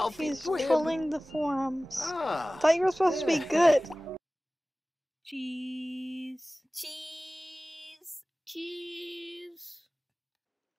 I'll He's twin. trolling the forums. Ah. Thought you were supposed to be good. Cheese. Cheese. Cheese.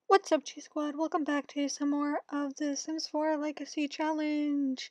What's up, Cheese Squad? Welcome back to some more of the Sims 4 Legacy Challenge.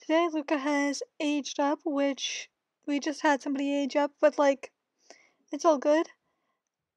Today, Luca has aged up, which we just had somebody age up, but like, it's all good.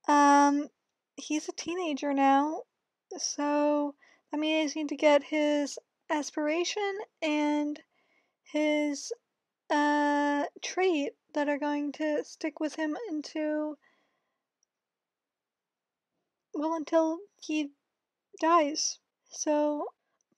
Um, he's a teenager now, so that means I need to get his aspiration and his uh trait that are going to stick with him into well until he dies. So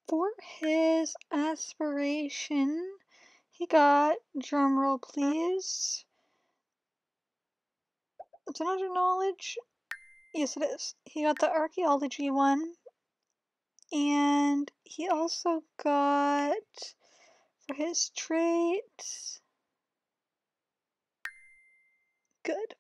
for his aspiration, he got drumroll please. It's another knowledge. Yes, it is. He got the archaeology one, and he also got for his trait. Good.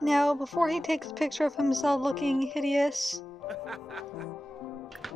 Now, before he takes a picture of himself looking hideous,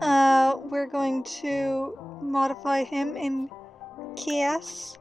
uh, we're going to modify him in chaos.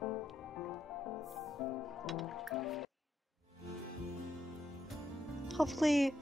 Hopefully,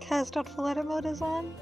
cas.full edit mode is on.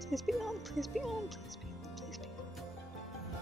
Please be on, please be on, please be on, please be on.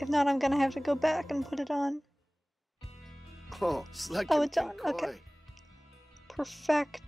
If not, I'm gonna have to go back and put it on. Oh, slug Oh, it's on, okay. Kinkoi. Perfection.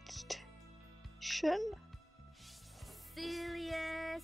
Serious.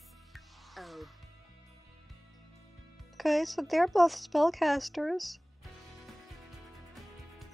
Oh, Okay, so they're both spellcasters.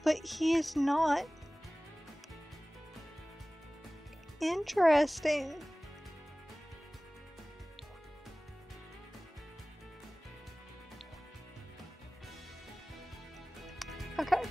But he is not. Interesting. Okay.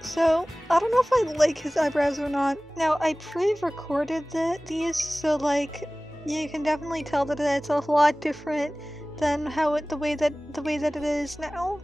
So, I don't know if I like his eyebrows or not. Now, I pre-recorded the, these, so like, you can definitely tell that it's a lot different than how it the way that the way that it is now.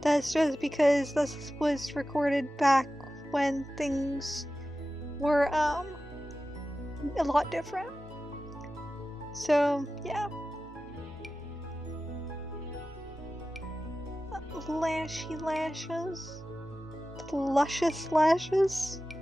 That's just because this was recorded back when things were um a lot different. So yeah. Lashy lashes. Luscious lashes.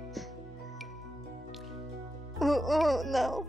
Oh, oh no.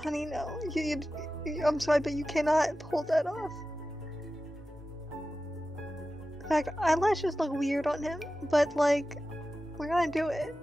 Honey, no. You, you, I'm sorry, but you cannot pull that off. In fact, eyelashes look weird on him, but like, we're gonna do it.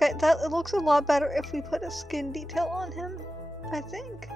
Okay, that it looks a lot better if we put a skin detail on him. I think.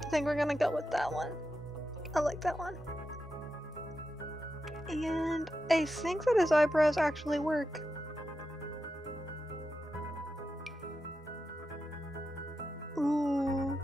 I think we're gonna go with that one. I like that one. And I think that his eyebrows actually work. Ooh.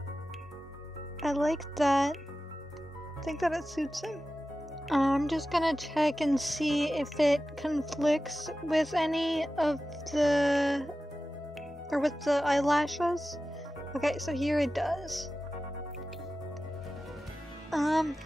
I like that. I think that it suits him. I'm just gonna check and see if it conflicts with any of the. or with the eyelashes. Okay, so here it does. Um.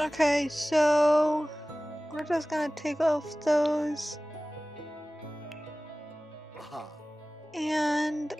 Okay, so. We're just gonna take off those and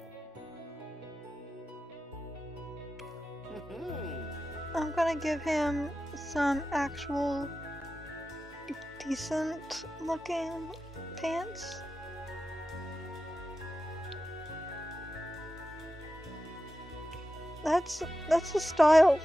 Mhm. I'm gonna give him some actual decent looking pants. That's that's the style.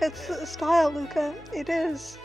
It's the style, Luca. It is.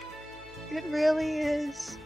It really is.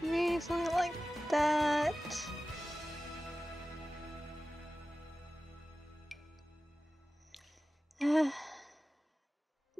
Maybe something like that.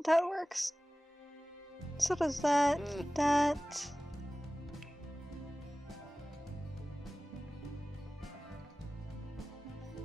That works. So does that. Mm. That.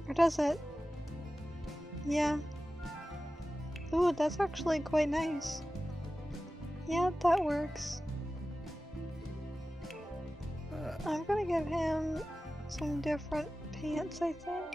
Or does it? Yeah. Ooh, that's actually quite nice. Yeah, that works. Ah. I'm gonna give him some different pants, I think.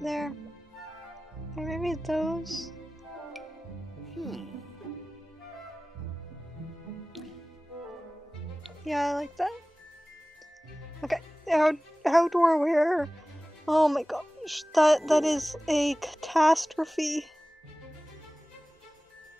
There. Or maybe those. Hmm. Yeah, I like that. Okay, out outdoor wear. Oh my gosh, that that is a catastrophe.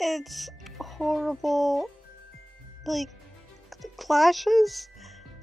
It's horrible, like clashes,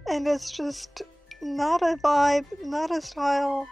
and it's just not a vibe, not a style.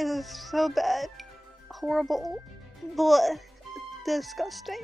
It is so bad, horrible, bleh, disgusting,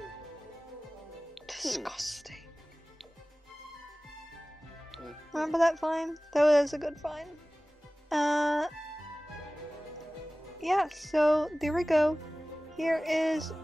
disgusting. Remember that vine? That was a good vine. Uh, yeah, so there we go. Here is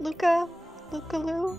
Luca, Luca Lu.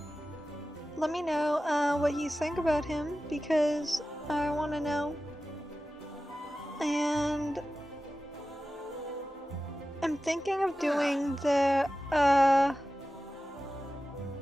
Let me know uh, what you think about him because I want to know. And I'm thinking of doing the, uh,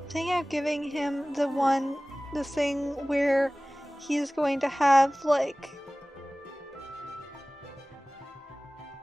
thinking of giving him the one, the thing where he's going to have like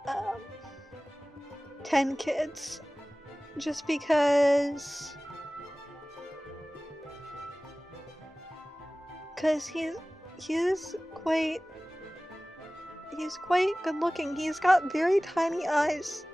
um, 10 kids. Just because because he's he's quite he's quite good looking. He's got very tiny eyes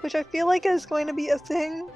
which i feel like is going to be a thing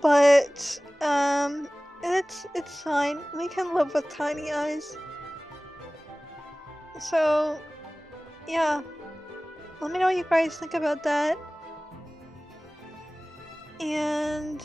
but um it's it's fine. We can live with tiny eyes. So, yeah. Let me know what you guys think about that. And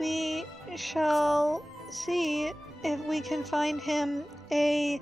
we shall see if we can find him a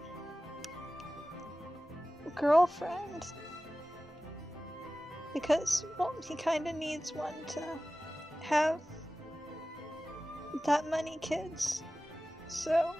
girlfriend. Because, well, he kind of needs one to have that many kids. So,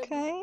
okay.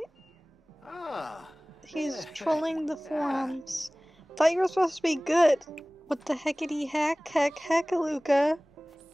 Ah. He's trolling the forums. Thought you were supposed to be good. What the heckity heck heck heck, heckaluka?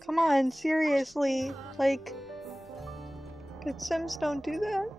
Come on, seriously. Like, good Sims don't do that.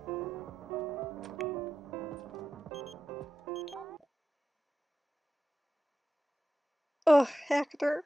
Ugh, Hector.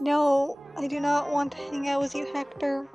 No, I do not want to hang out with you, Hector.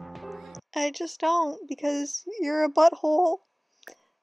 I just don't, because you're a butthole.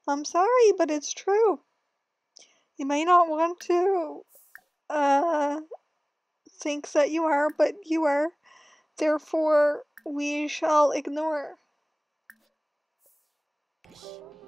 I'm sorry, but it's true. You may not want to, uh, think that you are, but you are. Therefore, we shall ignore.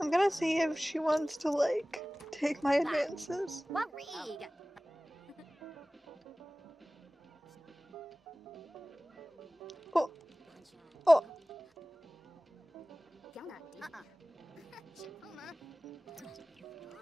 I'm gonna see if she wants to, like, take my advances.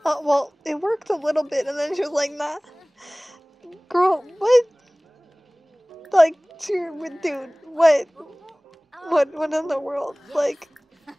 Oh, well, it worked a little bit, and then she was like, nah. Girl, what? Like, dude, what? What, what in the world? Like,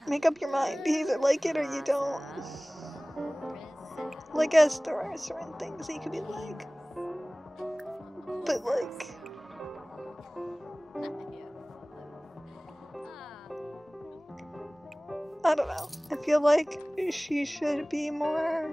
make up your mind. You either like it or you don't. Like, as there are certain things you could be like. But, like, I don't know. I feel like she should be more.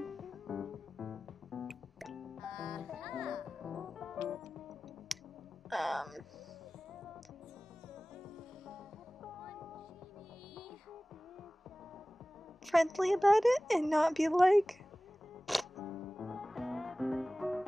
Friendly about it and not be like.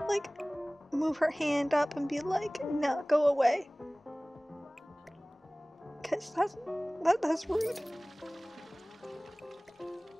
Like, move her hand up and be like, no, go away. Cause that's, that, that's rude.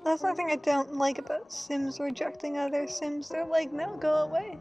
That's one thing I don't like about Sims rejecting other Sims. They're like, no, go away.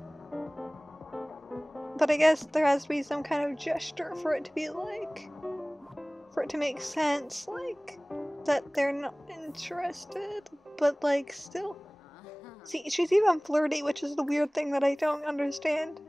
But I guess there has to be some kind of gesture for it to be like, for it to make sense, like, that they're not interested, but like, still. See, she's even flirty, which is the weird thing that I don't understand.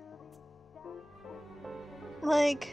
Like,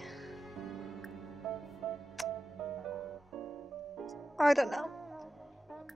I don't know.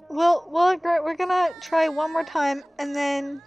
We'll, we'll we're gonna try one more time, and then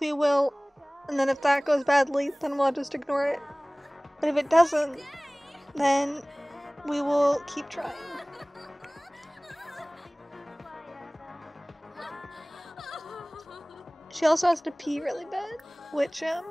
we will, and then if that goes badly, then we'll just ignore it. But if it doesn't, then we will keep trying. She also has to pee really bad, which um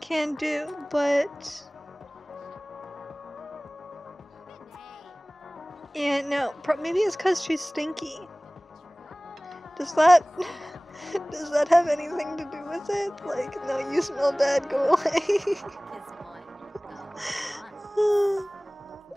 can do, but yeah, no, pro- maybe it's because she's stinky. Does that does that have anything to do with it? Like, no, you smell bad, go away.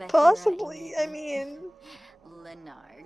Possibly. I mean, Lenard.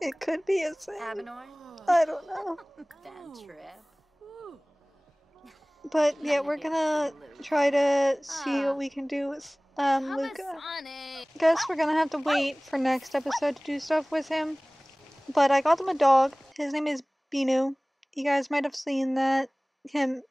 It could be a thing. I don't know. Trip. But yeah, we're gonna try to see what we can do with um Luca. Guess we're gonna have to wait for next episode to do stuff with him. But I got him a dog. His name is Binu. You guys might have seen that him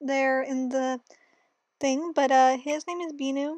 there in the thing, but uh his name is Binu.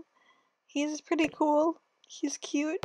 He's pretty cool. He's cute.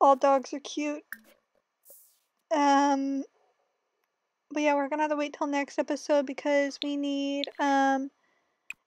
All dogs are cute. Um but yeah, we're gonna have to wait till next episode because we need um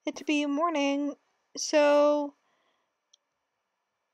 it to be morning. So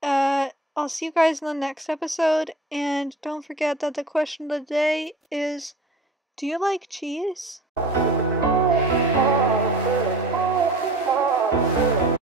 uh I'll see you guys in the next episode and don't forget that the question of the day is do you like cheese?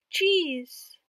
Cheese.